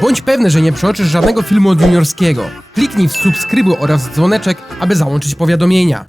Bądź pewny, że nie przeoczysz żadnego filmu od juniorskiego. Kliknij w subskrybuj oraz dzwoneczek, aby załączyć powiadomienia.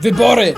Wybory!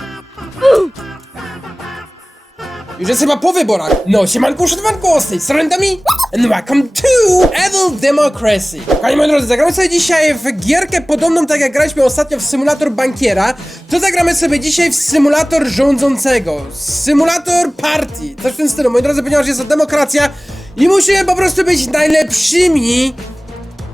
Już jest chyba po wyborach. No, siemanko, szamanko, z tej strony Dami. And welcome to Evil Democracy. Kochani moi drodzy, zagramy sobie dzisiaj w gierkę podobną tak jak graliśmy ostatnio w symulator bankiera. To zagramy sobie dzisiaj w symulator rządzącego. Symulator partii. Coś w tym stylu, moi drodzy, ponieważ jest to demokracja i musimy po prostu być najlepszymi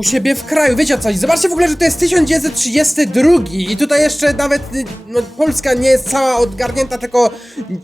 u siebie w kraju. Wiecie o co? Zobaczcie w ogóle, że to jest 1932 i tutaj jeszcze nawet y, no, Polska nie jest cała odgarnięta, tylko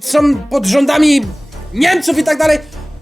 są pod rządami Niemców i tak dalej.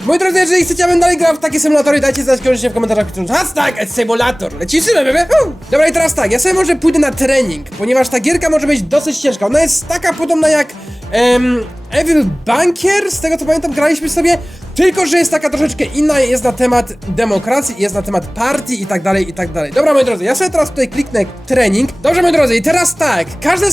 Moi drodzy, jeżeli chcecie, abym dalej grał w takie symulatory, dajcie znać koniecznie w komentarzach, pisząc hashtag symulator. Lecimy, bebe. Dobra, i teraz tak, ja sobie może pójdę na trening, ponieważ ta gierka może być dosyć ciężka. Ona jest taka podobna jak em, Evil Bankier, z tego co pamiętam, graliśmy sobie, tylko, że jest taka troszeczkę inna, jest na temat demokracji, jest na temat partii i tak dalej, i tak dalej. Dobra, moi drodzy, ja sobie teraz tutaj kliknę trening. Dobrze, moi drodzy, i teraz tak, każde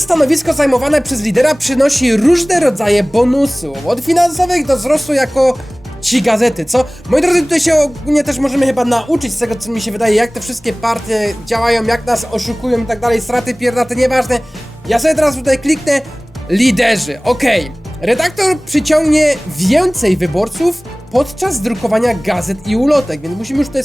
stanowisko zajmowane przez lidera przynosi różne rodzaje bonusów, od finansowych do wzrostu jako ci gazety, co? Moi drodzy, tutaj się ogólnie też możemy chyba nauczyć z tego, co mi się wydaje, jak te wszystkie partie działają, jak nas oszukują i tak dalej, straty, pierdaty, nieważne. Ja sobie teraz tutaj kliknę liderzy, okej. Redaktor przyciągnie więcej wyborców podczas drukowania gazet i ulotek, więc musimy już tutaj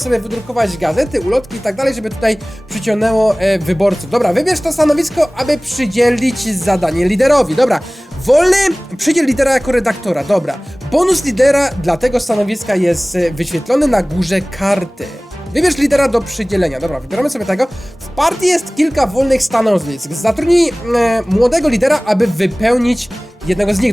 sobie wydrukować gazety, ulotki i tak dalej, żeby tutaj przyciągnęło e, wyborców. Dobra, wybierz to stanowisko, aby przydzielić zadanie liderowi. Dobra, wolny przydziel lidera jako redaktora. Dobra, bonus lidera dla tego stanowiska jest e, wyświetlony na górze karty. Wybierz lidera do przydzielenia. Dobra, wybieramy sobie tego. W partii jest kilka wolnych stanowisk. Zatrudnij e, młodego lidera, aby wypełnić jednego z nich.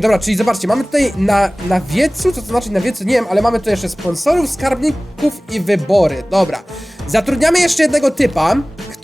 Dobra, czyli zobaczcie, mamy tutaj na, na wiecu, co to znaczy na wiecu, nie wiem, ale mamy tu jeszcze sponsorów, skarbników i wybory. Dobra. Zatrudniamy jeszcze jednego typa,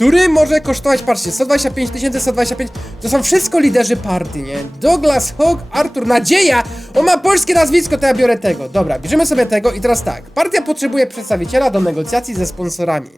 który może kosztować, patrzcie, 125 tysięcy, 125, to są wszystko liderzy partii, nie? Douglas Hawk, Artur, Nadzieja, on ma polskie nazwisko, to ja biorę tego. Dobra, bierzemy sobie tego i teraz tak, partia potrzebuje przedstawiciela do negocjacji ze sponsorami.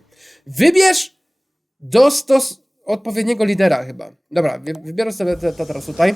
Wybierz do stos odpowiedniego lidera chyba. Dobra, wy- wybiorę sobie to teraz tutaj.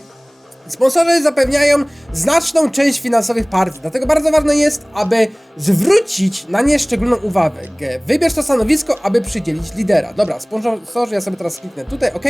Sponsorzy zapewniają znaczną część finansowych partii, dlatego bardzo ważne jest, aby zwrócić na nie szczególną uwagę. Wybierz to stanowisko, aby przydzielić lidera. Dobra, sponsorzy, ja sobie teraz kliknę tutaj, ok.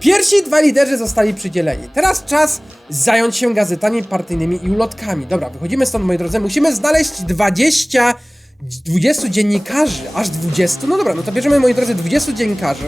Pierwsi dwa liderzy zostali przydzieleni. Teraz czas zająć się gazetami partyjnymi i ulotkami. Dobra, wychodzimy stąd, moi drodzy. Musimy znaleźć 20 20 dziennikarzy, aż 20? No dobra, no to bierzemy, moi drodzy, 20 dziennikarzy,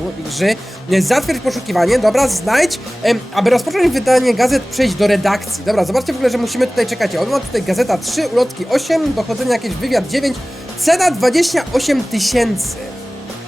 zatwierdź poszukiwanie, dobra, znajdź, em, aby rozpocząć wydanie gazet, przejść do redakcji. Dobra, zobaczcie w ogóle, że musimy tutaj, czekać. on ma tutaj gazeta 3, ulotki 8, dochodzenia jakieś wywiad 9, cena 28 tysięcy.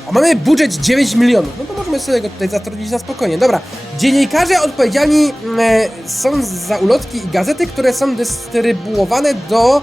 A mamy budżet 9 milionów, no to możemy sobie go tutaj zatrudnić na spokojnie. Dobra, dziennikarze odpowiedzialni mm, e, są za ulotki i gazety, które są dystrybuowane do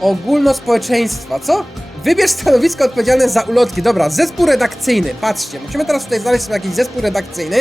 ogólnospołeczeństwa, co? Wybierz stanowisko odpowiedzialne za ulotki. Dobra, zespół redakcyjny. Patrzcie, musimy teraz tutaj znaleźć sobie jakiś zespół redakcyjny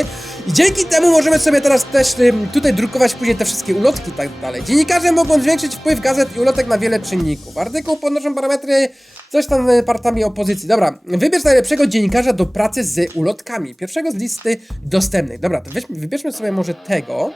i dzięki temu możemy sobie teraz też tutaj drukować później te wszystkie ulotki i tak dalej. Dziennikarze mogą zwiększyć wpływ gazet i ulotek na wiele czynników. Artykuł podnoszą parametry coś tam partami opozycji. Dobra, wybierz najlepszego dziennikarza do pracy z ulotkami. Pierwszego z listy dostępnych. Dobra, to weźmy, wybierzmy sobie może tego.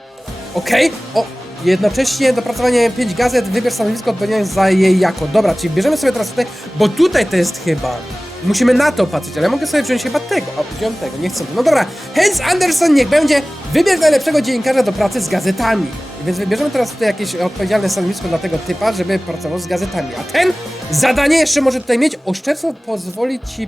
Okej, o, Jednocześnie dopracowanie 5 gazet, wybierz stanowisko odpowiedzialne za jej jako. Dobra, czyli bierzemy sobie teraz tutaj, bo tutaj to jest chyba. Musimy na to patrzeć, ale ja mogę sobie wziąć chyba tego. A wziąłem tego, nie chcę. No dobra, Hans Anderson niech będzie. Wybierz najlepszego dziennikarza do pracy z gazetami. Więc wybierzemy teraz tutaj jakieś odpowiedzialne stanowisko dla tego typa, żeby pracował z gazetami. A ten zadanie jeszcze może tutaj mieć. Oszczerstwo pozwoli ci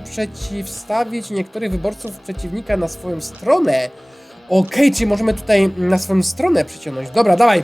przeciwstawić niektórych wyborców przeciwnika na swoją stronę. Okej, czyli możemy tutaj na swoją stronę przyciągnąć. Dobra, dawaj.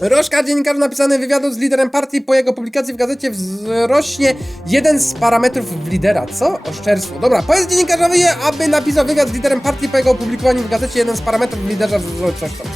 Rożka dziennikarza napisany wywiadu z liderem partii po jego publikacji w gazecie wzrośnie jeden z parametrów w lidera. Co? Oszczerstwo. Dobra, powiedz dziennikarzowi, aby napisał wywiad z liderem partii po jego opublikowaniu w gazecie jeden z parametrów w wzrośnie. Coś tam.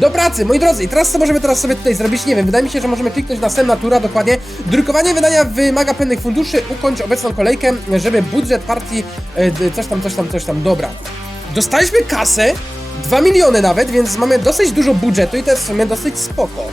Do pracy, moi drodzy, i teraz co możemy teraz sobie tutaj zrobić? Nie wiem, wydaje mi się, że możemy kliknąć na sen natura, dokładnie. Drukowanie wydania wymaga pewnych funduszy, ukończ obecną kolejkę, żeby budżet partii, e, coś tam, coś tam, coś tam, dobra. Dostaliśmy kasę, 2 miliony nawet, więc mamy dosyć dużo budżetu i to jest w sumie dosyć spoko.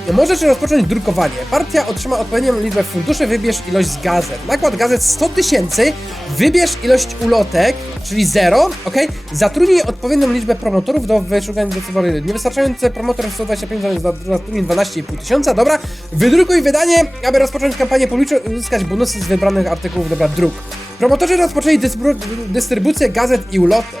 Możesz rozpocząć drukowanie. Partia otrzyma odpowiednią liczbę funduszy, wybierz ilość z gazet. Nakład gazet 100 tysięcy, wybierz ilość ulotek, czyli 0, ok? Zatrudnij odpowiednią liczbę promotorów do wyszukania decyzji. Niewystarczający promotor 125 zatrudnij 12,5 tysiąca, dobra? Wydrukuj wydanie, aby rozpocząć kampanię publiczną i uzyskać bonusy z wybranych artykułów, dobra, druk. Promotorzy rozpoczęli dystrybu- dystrybucję gazet i ulotek.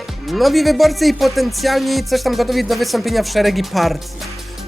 Nowi wyborcy i potencjalni coś tam gotowi do wystąpienia w szeregi partii.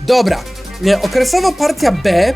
Dobra, nie, okresowo partia B, e,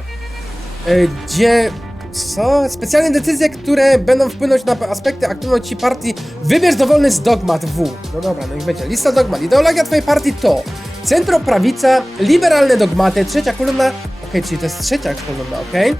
gdzie co? Specjalne decyzje, które będą wpłynąć na aspekty aktywności partii. Wybierz dowolny z dogmat W. No dobra, no i będzie. Lista dogmat. Ideologia twojej partii to centroprawica, liberalne dogmaty, trzecia kolumna. Okej, czyli to jest trzecia kolumna, okej?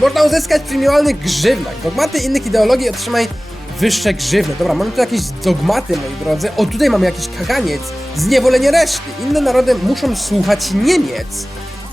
Można uzyskać premialnych grzywnach. Dogmaty innych ideologii otrzymaj wyższe grzywny. Dobra, mamy tu jakieś dogmaty, moi drodzy. O, tutaj mamy jakiś kaganiec. Zniewolenie reszty. Inne narody muszą słuchać Niemiec.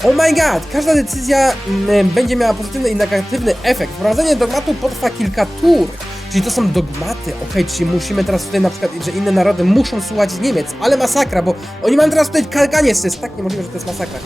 Oh my god, każda decyzja mm, będzie miała pozytywny i negatywny efekt. Wprowadzenie dogmatu potrwa kilka tur. Czyli to są dogmaty, okej, czyli musimy teraz tutaj na przykład, że inne narody muszą słuchać Niemiec, ale masakra, bo oni mają teraz tutaj kaganiec, to jest tak niemożliwe, że to jest masakra.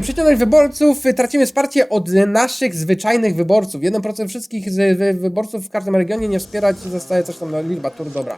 Przyciągnąć wyborców, y, tracimy wsparcie od naszych zwyczajnych wyborców. 1% wszystkich wyborców w każdym regionie nie wspierać zostaje coś tam, no, liczba tur, dobra.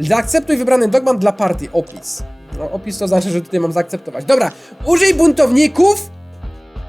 Zaakceptuj wybrany dogmat dla partii, opis. No, opis to znaczy, że tutaj mam zaakceptować. Dobra, użyj buntowników,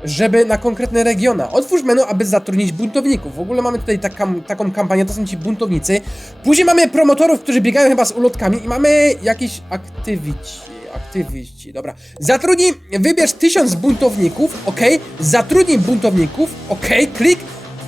żeby na konkretne regiona. Otwórz menu, aby zatrudnić buntowników. W ogóle mamy tutaj taką, taką kampanię, to są ci buntownicy. Później mamy promotorów, którzy biegają chyba z ulotkami i mamy jakieś aktywici. Aktywiści, dobra. Zatrudnij, wybierz tysiąc buntowników, ok. Zatrudnij buntowników, ok. Klik,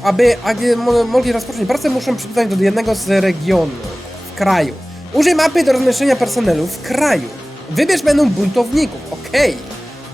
aby aby mo- mogli rozpocząć pracę, muszą przypisać do jednego z regionów w kraju. Użyj mapy do rozmieszczenia personelu w kraju. Wybierz menu buntowników, okej.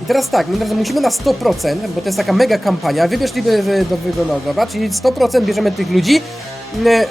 I teraz tak, my drodzy, musimy na 100%, bo to jest taka mega kampania, wybierz liczbę y, do wyglądu? Czyli 100% bierzemy tych ludzi,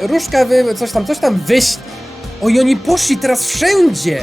y, różka, wy, coś tam, coś tam, wyślij. O i oni poszli teraz wszędzie!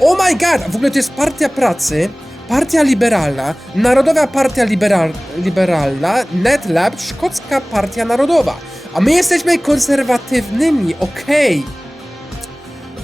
Oh my god! W ogóle to jest partia pracy, partia liberalna, Narodowa Partia Liberal, Liberalna, NetLab, Szkocka Partia Narodowa. A my jesteśmy konserwatywnymi, okej.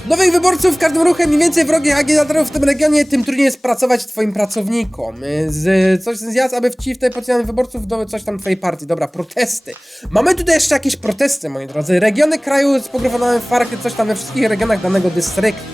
Nowych wyborców każdym ruchem im więcej wrogich agitatorów w tym regionie, tym trudniej jest pracować twoim pracownikom. Y, Z coś zjazd, aby wci w te potencjalnych wyborców do coś tam twojej partii. Dobra, protesty. Mamy tutaj jeszcze jakieś protesty, moi drodzy. Regiony kraju spogrupowane w farky, coś tam we wszystkich regionach danego dystryktu.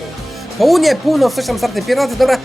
Południe, północ, coś tam starty piraty, dobra.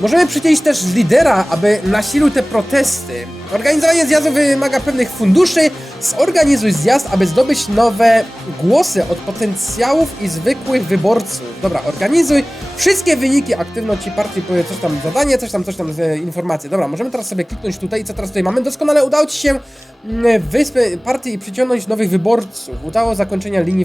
Możemy przydzielić też z lidera, aby nasilił te protesty. Organizowanie zjazdu wymaga pewnych funduszy. Zorganizuj zjazd, aby zdobyć nowe głosy od potencjałów i zwykłych wyborców. Dobra, organizuj wszystkie wyniki aktywności partii, powie coś tam zadanie, coś tam, coś tam, e, informacje. Dobra, możemy teraz sobie kliknąć tutaj i co teraz tutaj mamy? Doskonale udało Ci się mm, wyspę partii i przyciągnąć nowych wyborców. Udało zakończenia linii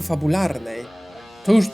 fabularnej. To już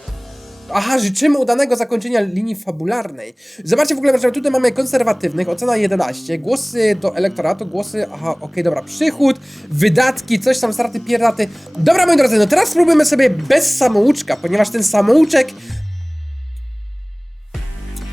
Aha, życzymy udanego zakończenia linii fabularnej. Zobaczcie w ogóle, że tutaj mamy konserwatywnych, ocena 11, głosy do elektoratu, głosy, aha, okej, dobra, przychód, wydatki, coś tam, straty, pieraty. Dobra, moi drodzy, no teraz spróbujemy sobie bez samouczka, ponieważ ten samouczek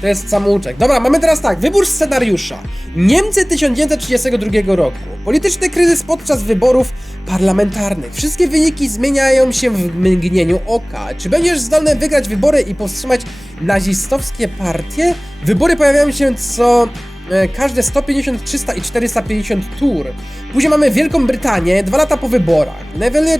to jest samouczek. Dobra, mamy teraz tak, wybór scenariusza. Niemcy 1932 roku. Polityczny kryzys podczas wyborów parlamentarnych. Wszystkie wyniki zmieniają się w mgnieniu oka. Czy będziesz zdolny wygrać wybory i powstrzymać nazistowskie partie? Wybory pojawiają się co e, każde 150, 300 i 450 tur. Później mamy Wielką Brytanię, dwa lata po wyborach. Neville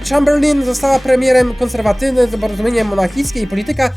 Chamberlain została premierem konserwatywnym, porozumienie monarchickie i polityka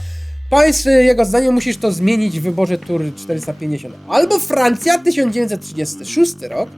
Państw, jego zdaniem, musisz to zmienić w wyborze tur 450. Albo Francja, 1936 rok.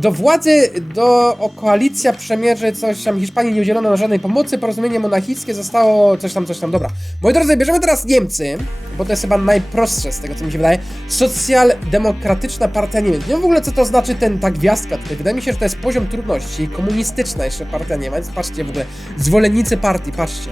Do władzy, do o koalicja przemierzy coś tam, Hiszpanii nie udzielono żadnej pomocy, porozumienie monarchickie zostało coś tam, coś tam, dobra. Moi drodzy, bierzemy teraz Niemcy, bo to jest chyba najprostsze z tego, co mi się wydaje. Socjaldemokratyczna Partia Niemiec. Nie wiem w ogóle, co to znaczy ten, ta gwiazdka tutaj. Wydaje mi się, że to jest poziom trudności. Komunistyczna jeszcze Partia Niemiec. Patrzcie w ogóle, zwolennicy partii, patrzcie.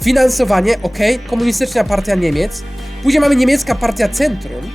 Finansowanie, ok, komunistyczna partia Niemiec. Później mamy niemiecka partia Centrum.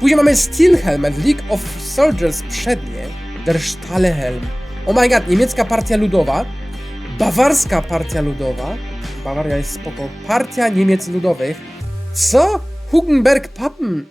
Później mamy Steel Helmet, League of Soldiers przednie, Der Stahlehelm. Oh my god, niemiecka partia ludowa. Bawarska partia ludowa. Bawaria jest spoko. Partia Niemiec Ludowych. Co? Hugenberg Pappen.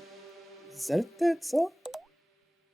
Zelte? Co?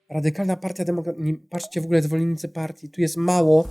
Radykalna partia demokratyczna. Patrzcie w ogóle zwolennicy partii. Tu jest mało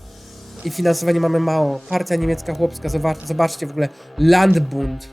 i finansowanie mamy mało. Partia niemiecka chłopska, zobacz, zobaczcie w ogóle. Landbund.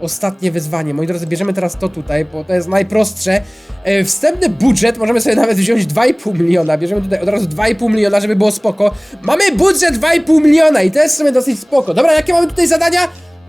ostatnie wyzwanie. Moi drodzy, bierzemy teraz to tutaj, bo to jest najprostsze. E, wstępny budżet, możemy sobie nawet wziąć 2,5 miliona. Bierzemy tutaj od razu 2,5 miliona, żeby było spoko. Mamy budżet 2,5 miliona i to jest w sumie dosyć spoko. Dobra, jakie mamy tutaj zadania?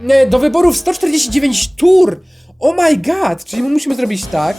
E, do wyborów 149 tur. Oh my god, czyli my musimy zrobić tak,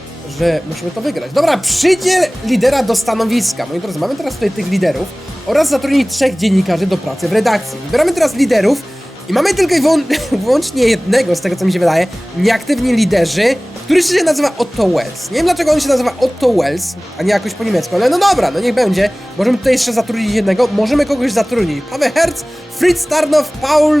że musimy to wygrać. Dobra, przydziel lidera do stanowiska. Moi drodzy, mamy teraz tutaj tych liderów oraz zatrudnić trzech dziennikarzy do pracy w redakcji. Wybieramy teraz liderów i mamy tylko i wyłą- wyłącznie jednego, z tego co mi się wydaje, nieaktywni liderzy, który się nazywa Otto Wells. Nie wiem dlaczego on się nazywa Otto Wells, a nie jakoś po niemiecku, ale no dobra, no niech będzie. Możemy tutaj jeszcze zatrudnić jednego, możemy kogoś zatrudnić. Paweł Herz, Fritz Starnow, Paul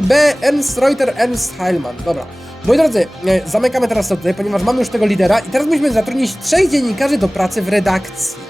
B., Ernst Reuter, Ernst Heilmann. Dobra. Moi drodzy, e, zamykamy teraz to tutaj, ponieważ mamy już tego lidera i teraz musimy zatrudnić trzech dziennikarzy do pracy w redakcji.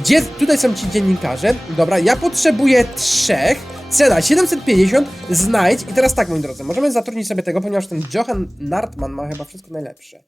Gdzie tutaj są ci dziennikarze? Dobra, ja potrzebuję trzech. Cena 750, znajdź. I teraz tak, moi drodzy, możemy zatrudnić sobie tego, ponieważ ten Johan Nartman ma chyba wszystko najlepsze.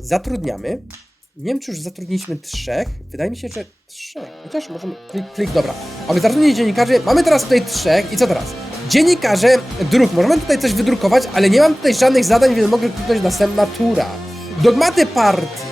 Zatrudniamy. Nie wiem, czy już zatrudniliśmy trzech. Wydaje mi się, że trzech. Chociaż możemy. Klik, klik, dobra. Aby zatrudnić dziennikarzy, mamy teraz tutaj trzech. I co teraz? Dziennikarze, druk. Możemy tutaj coś wydrukować, ale nie mam tutaj żadnych zadań, więc mogę kliknąć następna tura. Dogmaty partii.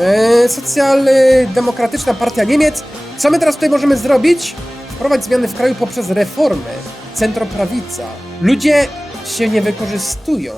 Eee, Socjaldemokratyczna Partia Niemiec. Co my teraz tutaj możemy zrobić? Wprowadź zmiany w kraju poprzez reformy. Centroprawica. Ludzie się nie wykorzystują.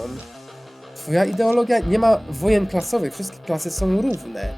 Twoja ideologia nie ma wojen klasowych, wszystkie klasy są równe.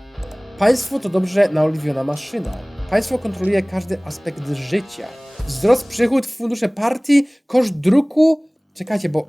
Państwo to dobrze naoliwiona maszyna. Państwo kontroluje każdy aspekt życia. Wzrost przychód w fundusze partii, koszt druku. Czekajcie, bo.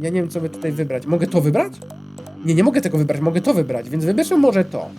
Ja nie wiem, co by tutaj wybrać. Mogę to wybrać? Nie, nie mogę tego wybrać, mogę to wybrać, więc wybierzmy może to.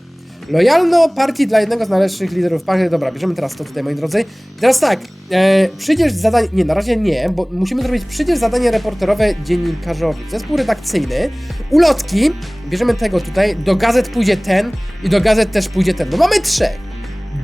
Lojalno partii dla jednego z najlepszych liderów partii. Dobra, bierzemy teraz to tutaj, moi drodzy. I teraz tak, e, przydziel zadań. Nie, na razie nie, bo musimy zrobić przydziel zadanie reporterowe dziennikarzowi. Zespół redakcyjny. Ulotki. Bierzemy tego tutaj. Do gazet pójdzie ten i do gazet też pójdzie ten. Bo mamy trzech.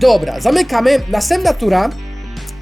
Dobra, zamykamy. Następna tura.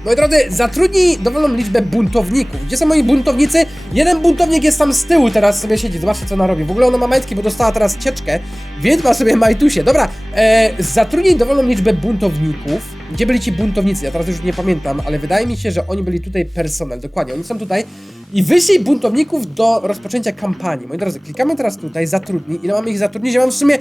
Moi drodzy, zatrudnij dowolną liczbę buntowników. Gdzie są moi buntownicy? Jeden buntownik jest tam z tyłu, teraz sobie siedzi. Zobaczcie, co ona robi. W ogóle ona ma majtki, bo dostała teraz cieczkę, więc ma sobie majtusie. Dobra, e, zatrudnij dowolną liczbę buntowników. Gdzie byli ci buntownicy? Ja teraz już nie pamiętam, ale wydaje mi się, że oni byli tutaj personel. Dokładnie, oni są tutaj. I wyślij buntowników do rozpoczęcia kampanii. Moi drodzy, klikamy teraz tutaj, zatrudnij. Ile mamy ich zatrudnić? Ja mam w sumie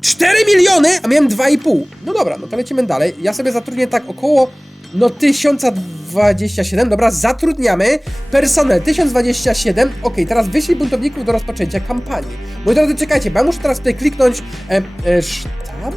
4 miliony, a miałem 2,5. No dobra, no to lecimy dalej. Ja sobie zatrudnię tak około no 1027, dobra, zatrudniamy personel 1027, ok, teraz wyślij buntowników do rozpoczęcia kampanii. Moi drodzy, czekajcie, bo ja muszę teraz tutaj kliknąć e, e, sztab,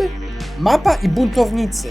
mapa i buntownicy.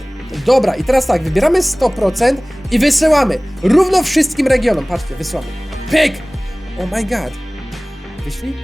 Dobra, i teraz tak, wybieramy 100% i wysyłamy równo wszystkim regionom, patrzcie, wysyłamy. Pyk! Oh my god. Wyślij?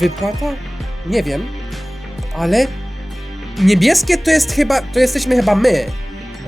Wypłata? Nie wiem, ale Niebieskie to jest chyba, to jesteśmy chyba my.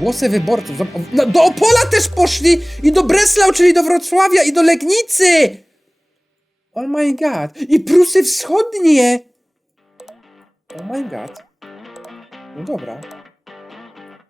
Głosy wyborców. Zob- No, do Opola też poszli! I do Breslau, czyli do Wrocławia, i do Legnicy! Oh my god. I Prusy Wschodnie! Oh my god. No dobra.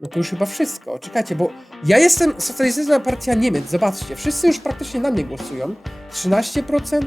No to już chyba wszystko. Czekajcie, bo ja jestem Socjalistyczna Partia Niemiec. Zobaczcie, wszyscy już praktycznie na mnie głosują. 13%.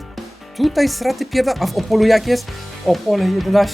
Tutaj straty pierda... A w Opolu jak jest? Opole 11%.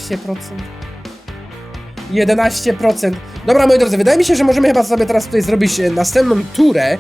11%. Dobra, moi drodzy, wydaje mi się, że możemy chyba sobie teraz tutaj zrobić e, następną turę. E,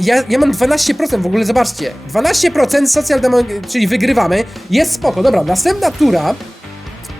Ja, ja mam 12%, w ogóle zobaczcie. 12% socjaldemok... czyli wygrywamy. Jest spoko. Dobra, następna tura.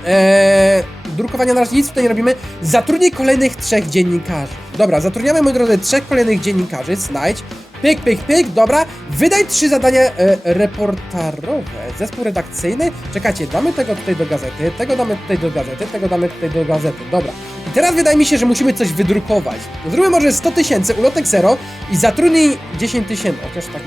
Eee, drukowania na razie nic tutaj nie robimy. Zatrudnij kolejnych trzech dziennikarzy. Dobra, zatrudniamy, moi drodzy, trzech kolejnych dziennikarzy. Znajdź. Pyk, pyk, pyk, dobra. Wydaj trzy zadania e, reportarowe. Zespół redakcyjny. Czekajcie, damy tego tutaj do gazety, tego damy tutaj do gazety, tego damy tutaj do gazety. Dobra. I teraz wydaje mi się, że musimy coś wydrukować. Zróbmy może 100 tysięcy, ulotek 0 i zatrudnij 10 tysięcy. Chociaż tak,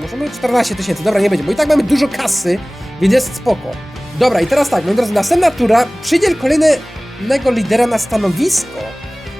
możemy 14 tysięcy. Dobra, nie będzie, bo i tak mamy dużo kasy, więc jest spoko. Dobra, i teraz tak, moi drodzy, następna tura. Przydziel kolejnego lidera na stanowisko.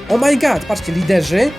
Oh my god, patrzcie, liderzy.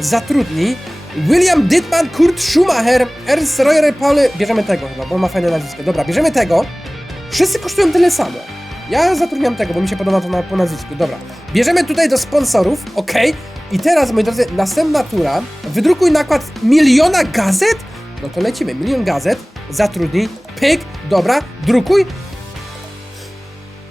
Zatrudnij. William Dittman, Kurt Schumacher, Ernst Reuter, Paul... Bierzemy tego chyba, bo ma fajne nazwisko. Dobra, bierzemy tego. Wszyscy kosztują tyle samo. Ja zatrudniam tego, bo mi się podoba to na, po nazwisku. Dobra. Bierzemy tutaj do sponsorów, ok. I teraz, moi drodzy, następna tura. Wydrukuj nakład miliona gazet. No to lecimy. Milion gazet. Zatrudnij. Pyk. Dobra. Drukuj.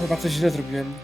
Chyba coś źle zrobiłem.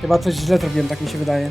Chyba coś źle zrobiłem, tak mi się wydaje.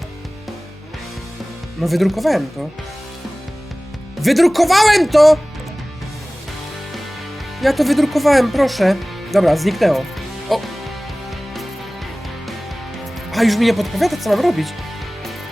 No wydrukowałem to. Wydrukowałem to! Ja to wydrukowałem, proszę. Dobra, zniknęło. O! A, już mi nie podpowiada, co mam robić.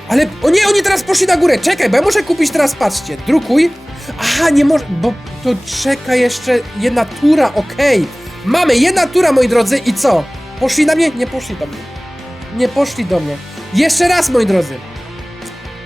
Ale, o nie, oni teraz poszli na górę, czekaj, bo ja muszę kupić teraz, patrzcie, drukuj. Aha, nie może, bo to czeka jeszcze jedna tura, okej. Mamy, jedna tura, moi drodzy, i co? Poszli na mnie? Nie poszli do mnie. Nie poszli do mnie. Jeszcze raz, moi drodzy.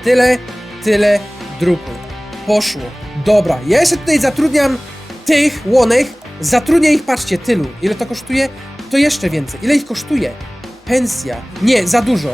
Tyle, tyle, drukuj. Poszło. Dobra, ja jeszcze tutaj zatrudniam tych łonych, zatrudnię ich, patrzcie, tylu. Ile to kosztuje? To jeszcze więcej. Ile ich kosztuje? Pensja. Nie, za dużo.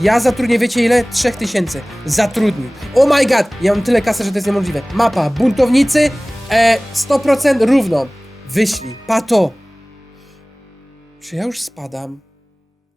Ja zatrudnię, wiecie ile? 3000. Zatrudnij. Oh my god, ja mam tyle kasy, że to jest niemożliwe. Mapa, buntownicy, e, 100% równo. Wyślij. Pato. Czy ja już spadam?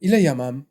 Ile ja mam?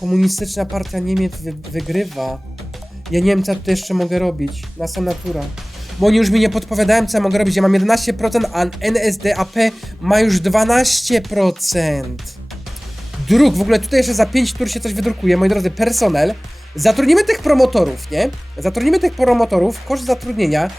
Komunistyczna partia Niemiec wy wygrywa. Ja nie wiem, co tu jeszcze mogę robić. Nasa natura. Bo oni już mi nie podpowiadają, co ja mogę robić. Ja mam 11%, a NSDAP ma już 12%. Druk, w ogóle tutaj jeszcze za 5 tur się coś wydrukuje, moi drodzy, personel. Zatrudnimy tych promotorów, nie? Zatrudnimy tych promotorów, koszt zatrudnienia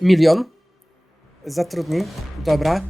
milion. Zatrudnij, dobra.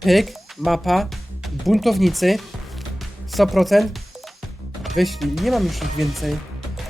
Pyk, mapa, buntownicy, 100%. Wyślij, nie mam już ich więcej.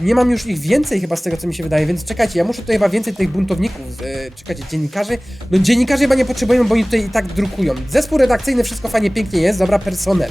Nie mam już ich więcej chyba z tego, co mi się wydaje, więc czekajcie, ja muszę tutaj chyba więcej tych buntowników, e, czekajcie, dziennikarzy. No dziennikarzy chyba nie potrzebujemy, bo oni tutaj i tak drukują. Zespół redakcyjny, wszystko fajnie, pięknie jest, dobra, personel.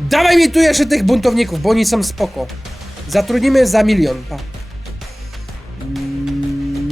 Dawaj mi tu jeszcze tych buntowników, bo oni są spoko. Zatrudnimy za milion, pa.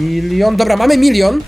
Milion, dobra, mamy milion.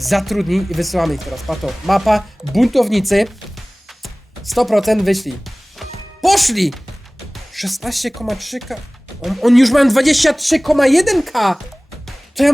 Zatrudnij i wysyłamy ich teraz, pato. Mapa, buntownicy. 100% wyślij. Poszli! 16,3k. On, oni już mają 23,1k! To ja,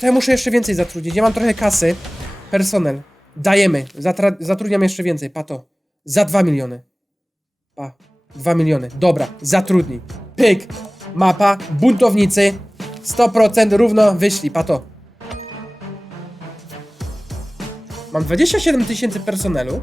to ja muszę jeszcze więcej zatrudnić. Ja mam trochę kasy. Personel. Dajemy. Zatra, zatrudniam jeszcze więcej. Pato. Za 2 miliony. Pa. 2 miliony. Dobra. Zatrudnij. Pyk. Mapa. Buntownicy. 100% równo. Wyślij. Pato. Mam 27 tysięcy personelu.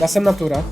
Następna tura.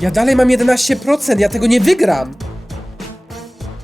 Ja dalej mam 11%, ja tego nie wygram.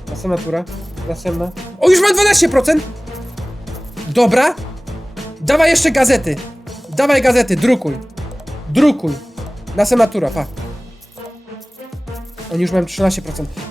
Następna tura. Następna. O, już mam 12%! Dobra. Dawaj jeszcze gazety. Dawaj gazety, drukuj. Drukuj. Następna tura, pa. Oni już mają 13%.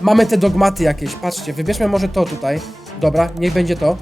Mamy te dogmaty jakieś, patrzcie. Wybierzmy może to tutaj. Dobra, niech będzie to.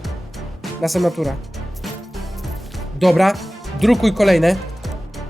Następna tura. Dobra. Drukuj kolejne.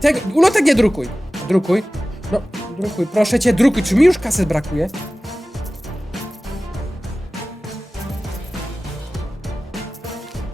Tego, ulotek nie drukuj. Drukuj. No, drukuj, proszę cię, drukuj. Czy mi już kasy brakuje?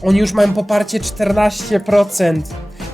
Oni już mają poparcie 14%.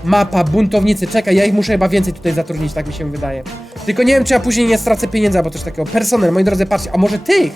Mapa, buntownicy, czekaj, ja ich muszę chyba więcej tutaj zatrudnić, tak mi się wydaje. Tylko nie wiem, czy ja później nie stracę pieniędzy albo coś takiego. Personel, moi drodzy, patrzcie, a może tych?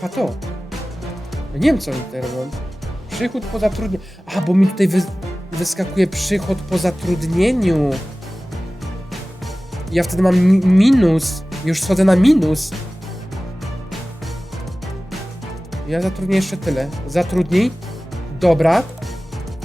Pa to. Ja nie wiem, co oni tutaj robią. Przychód po zatrudnieniu. A, bo mi tutaj wy, wyskakuje przychód po zatrudnieniu. Ja wtedy mam mi minus. Już schodzę na minus. Ja zatrudnię jeszcze tyle. Zatrudnij. Dobra.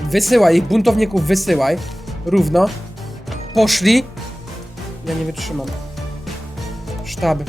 Wysyłaj ich, buntowników wysyłaj. Równo. Poszli. Ja nie wytrzymam. Sztab.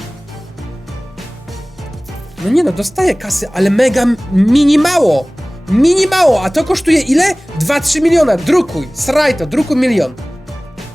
No nie no, dostaję kasy, ale mega m- mini mało. Mini mało, a to kosztuje ile? 2-3 miliona. Drukuj, sraj to, drukuj milion.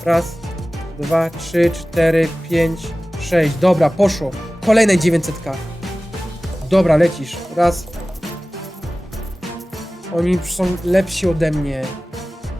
Raz, dwa, trzy, cztery, pięć, sześć. Dobra, poszło. Kolejne 900k. Dobra, lecisz. Raz. Oni są lepsi ode mnie.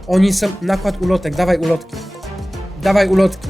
Oni są... Nakład ulotek, dawaj ulotki. Dawaj ulotki.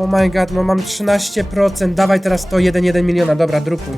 Oh my god, no mam 13%. Dawaj teraz to 1,1 miliona. Dobra, drukuj.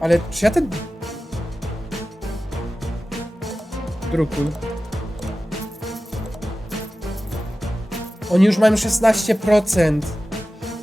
Ale czy ja ten... Drukuj. Oni już mają 16%.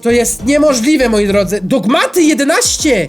To jest niemożliwe, moi drodzy. Dogmaty 11!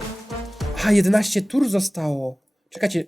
Aha, 11 tur zostało. Czekajcie.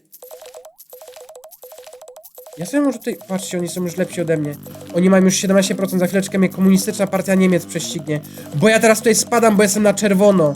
Ja sobie może tutaj... Patrzcie, oni są już lepsi ode mnie. Oni mają już 17%, za chwileczkę mnie komunistyczna partia Niemiec prześcignie. Bo ja teraz tutaj spadam, bo jestem na czerwono.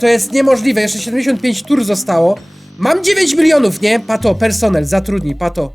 To jest niemożliwe, jeszcze 75 tur zostało. Mam 9 milionów, nie? Pato, personel, zatrudnij, pato.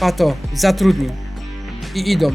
Pato, zatrudnij. I idą.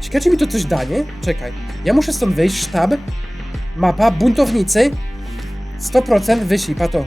Ciekawe, czy mi to coś da, nie? Czekaj. Ja muszę stąd wyjść, sztab. Mapa, buntownicy. 100% wyślij, pato.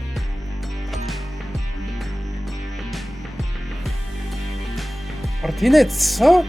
Martiny, co?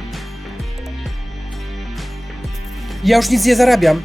Ja już nic nie zarabiam.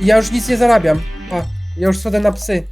Ja już nic nie zarabiam. A, ja już schodzę na psy.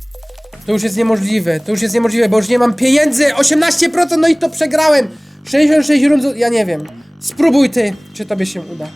To już jest niemożliwe, to już jest niemożliwe, bo już nie mam pieniędzy! 18% no i to przegrałem! 66 rund, ja nie wiem. Spróbuj ty, czy tobie się uda.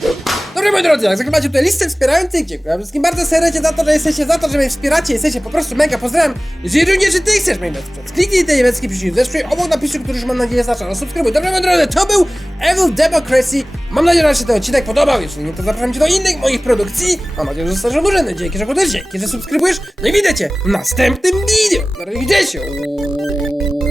Dobry moi drodzy, jak macie tutaj listę wspierających, dziękuję wszystkim bardzo serdecznie za to, że jesteście, za to, że mnie wspieracie, jesteście po prostu mega, pozdrawiam. Jeżeli również ty chcesz mnie wesprzeć, kliknij ten niebieski przycisk, zesprzyj obok napisu, który już mam nadzieję znacza, no subskrybuj. Dobry moi drodzy, to był Evil Democracy. Mam nadzieję, że się ten odcinek podobał, jeżeli nie, to zapraszam cię do innych moich produkcji. Mam nadzieję, że zostaniesz oburzony, dzięki, że też dzięki, że subskrybujesz. No i widzę cię w następnym wideo. Na razie, widzę się.